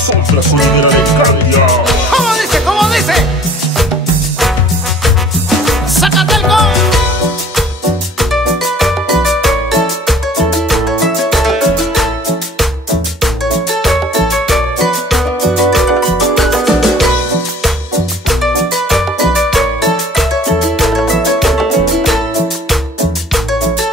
sombras liberaré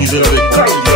Ils étaient avec